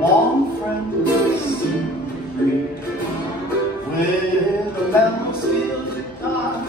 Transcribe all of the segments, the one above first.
One friend seemed free with a mellow steel guitar.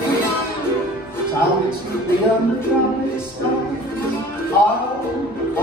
Tonics to be on the jolly star. All,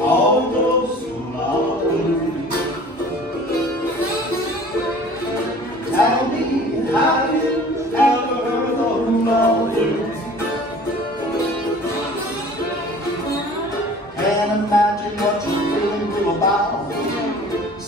all those who love me. Tell me how you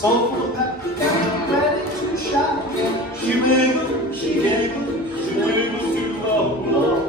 So full of ready to shout She wiggles, she giggles, she wiggles to the love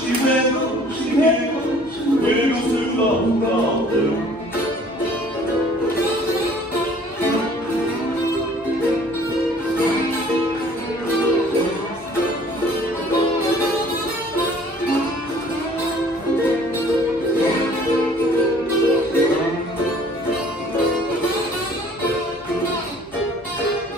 She wiggles, she giggles, she wiggles to the love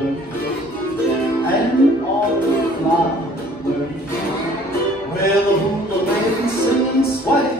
and all the flowers where the hula sing and sway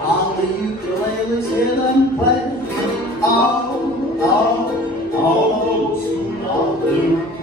on the ukuleles hear them play all, all, all those love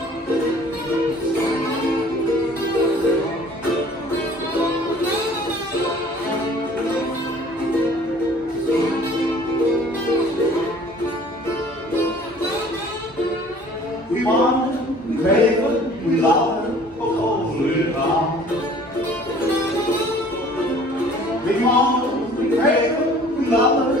her, because we fail, we love her.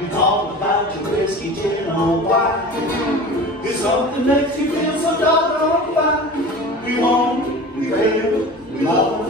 You talk about your whiskey, gin, or wine. It's something makes you feel so doggone fine. We want we her, we love